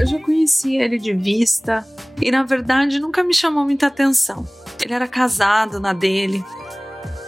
Eu já conhecia ele de vista e, na verdade, nunca me chamou muita atenção. Ele era casado na dele.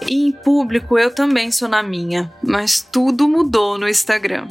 E em público eu também sou na minha, mas tudo mudou no Instagram.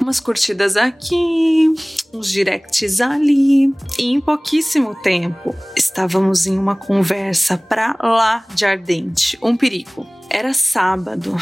Umas curtidas aqui, uns directs ali, e em pouquíssimo tempo estávamos em uma conversa pra lá de ardente, um perigo. Era sábado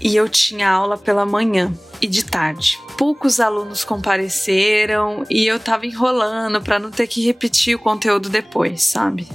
e eu tinha aula pela manhã e de tarde. Poucos alunos compareceram e eu tava enrolando para não ter que repetir o conteúdo depois, sabe?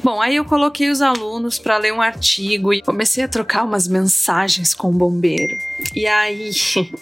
Bom, aí eu coloquei os alunos para ler um artigo e comecei a trocar umas mensagens com o bombeiro. E aí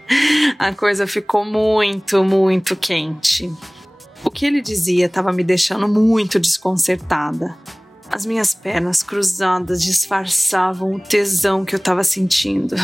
a coisa ficou muito, muito quente. O que ele dizia estava me deixando muito desconcertada. As minhas pernas cruzadas disfarçavam o tesão que eu estava sentindo.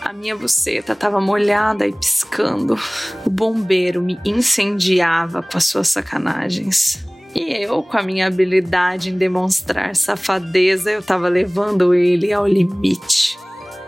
A minha buceta estava molhada e piscando. O bombeiro me incendiava com as suas sacanagens. E eu, com a minha habilidade em demonstrar safadeza, eu estava levando ele ao limite.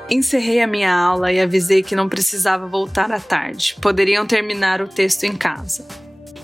Encerrei a minha aula e avisei que não precisava voltar à tarde, poderiam terminar o texto em casa.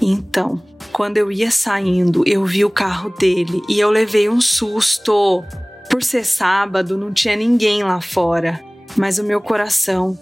Então, quando eu ia saindo, eu vi o carro dele e eu levei um susto. Por ser sábado, não tinha ninguém lá fora, mas o meu coração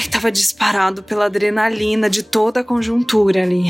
estava disparado pela adrenalina de toda a conjuntura ali.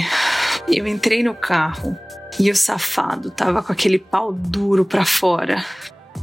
Eu entrei no carro e o safado tava com aquele pau duro pra fora.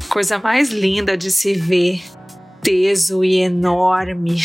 Coisa mais linda de se ver, teso e enorme.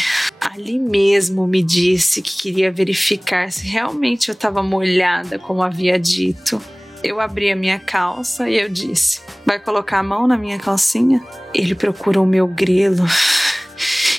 Ali mesmo me disse que queria verificar se realmente eu estava molhada, como havia dito. Eu abri a minha calça e eu disse: Vai colocar a mão na minha calcinha? Ele procurou meu grelo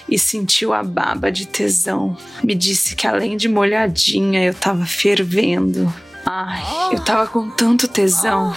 e sentiu a baba de tesão. Me disse que além de molhadinha, eu estava fervendo. Ai, eu tava com tanto tesão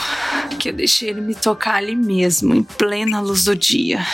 que eu deixei ele me tocar ali mesmo, em plena luz do dia.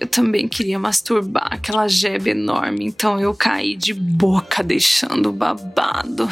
Eu também queria masturbar aquela jeba enorme, então eu caí de boca, deixando babado.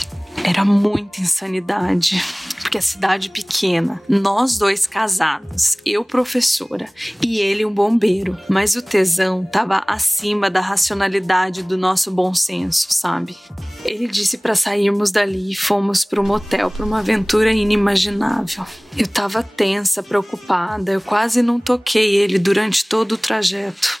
Era muita insanidade porque a cidade pequena, nós dois casados, eu professora e ele um bombeiro, mas o tesão estava acima da racionalidade do nosso bom senso, sabe? Ele disse para sairmos dali e fomos para o motel para uma aventura inimaginável. Eu estava tensa, preocupada, eu quase não toquei ele durante todo o trajeto.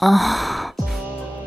Ah.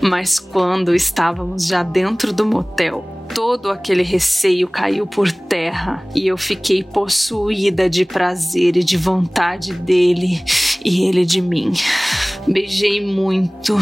Mas quando estávamos já dentro do motel, todo aquele receio caiu por terra e eu fiquei possuída de prazer e de vontade dele e ele de mim. Beijei muito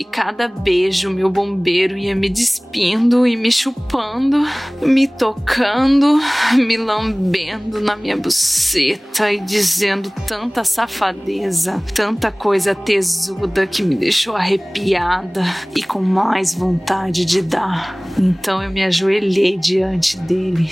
e cada beijo meu bombeiro ia me despindo e me chupando, me tocando, me lambendo na minha buceta e dizendo tanta safadeza, tanta coisa tesuda que me deixou arrepiada e com mais vontade de dar. Então eu me ajoelhei diante dele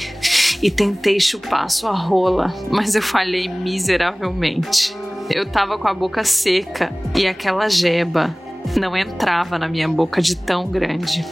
e tentei chupar sua rola, mas eu falhei miseravelmente. Eu tava com a boca seca e aquela jeba não entrava na minha boca de tão grande.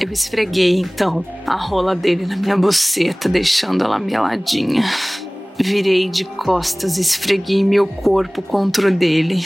Eu esfreguei então a rola dele na minha boceta, deixando ela meladinha. Virei de costas e esfreguei meu corpo contra o dele.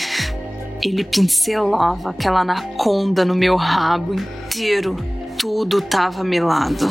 Ele pincelava aquela anaconda no meu rabo inteiro. Tudo tava melado.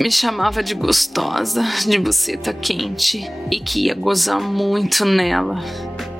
Me chamava de gostosa, de buceta quente e que ia gozar muito nela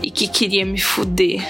e que queria me fuder.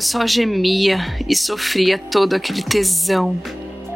Eu só gemia e sofria todo aquele tesão.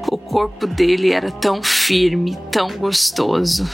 O corpo dele era tão firme, tão gostoso.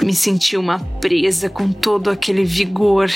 Me senti uma presa com todo aquele vigor,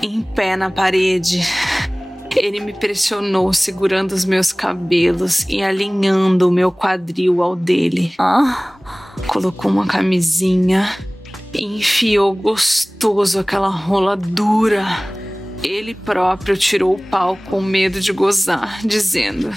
em pé na parede. Ele me pressionou, segurando os meus cabelos e alinhando o meu quadril ao dele. Ah. Colocou uma camisinha e enfiou gostoso aquela rola dura ele próprio tirou o pau com medo de gozar, dizendo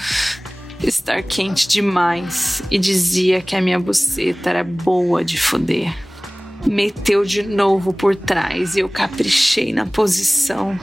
estar quente demais e dizia que a minha buceta era boa de foder. meteu de novo por trás e eu caprichei na posição,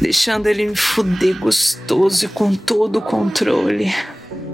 deixando ele me fuder gostoso e com todo o controle.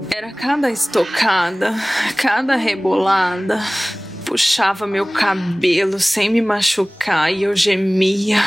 Era cada estocada, cada rebolada, puxava meu cabelo sem me machucar e eu gemia,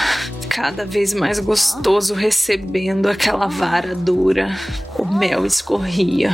cada vez mais gostoso recebendo aquela vara dura. O mel escorria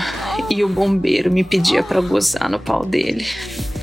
e o bombeiro me pedia para gozar no pau dele.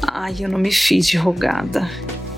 Ai, eu não me fiz de rogada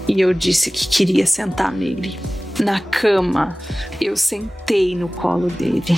e eu disse que queria sentar nele. Na cama, eu sentei no colo dele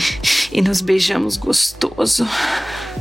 e nos beijamos gostoso.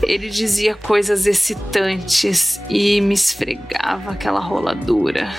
Ele dizia coisas excitantes e me esfregava aquela roladura.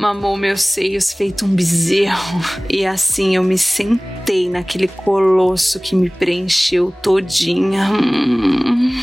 Mamou meus seios feito um bezerro e assim eu me sentei naquele colosso que me preencheu todinha. Hum,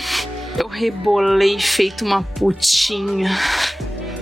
eu rebolei feito uma putinha.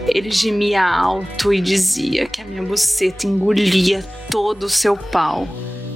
Ele gemia alto e dizia que a minha buceta engolia todo o seu pau.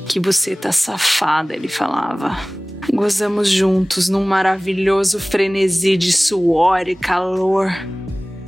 Que buceta safada, ele falava. Gozamos juntos num maravilhoso frenesi de suor e calor.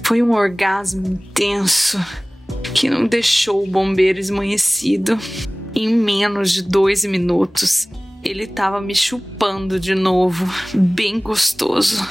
Foi um orgasmo intenso que não deixou o bombeiro esmanhecido. Em menos de dois minutos, ele estava me chupando de novo, bem gostoso.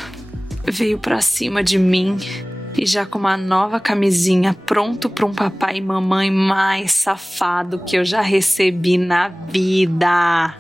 Veio para cima de mim e já com uma nova camisinha pronto para um papai e mamãe mais safado que eu já recebi na vida.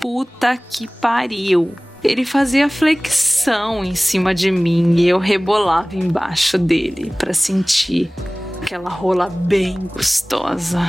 Puta que pariu. Ele fazia flexão em cima de mim e eu rebolava embaixo dele para sentir aquela rola bem gostosa.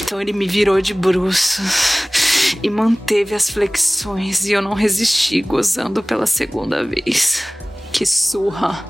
Então ele me virou de bruços e manteve as flexões e eu não resisti, gozando pela segunda vez. Que surra!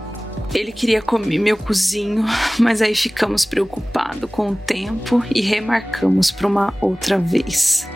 Ele queria comer meu cozinho, mas aí ficamos preocupados com o tempo e remarcamos para uma outra vez.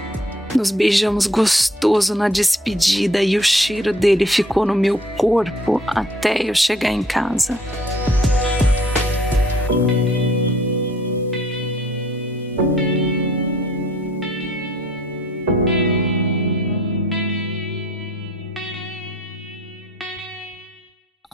Nos beijamos gostoso na despedida e o cheiro dele ficou no meu corpo até eu chegar em casa.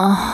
Ah.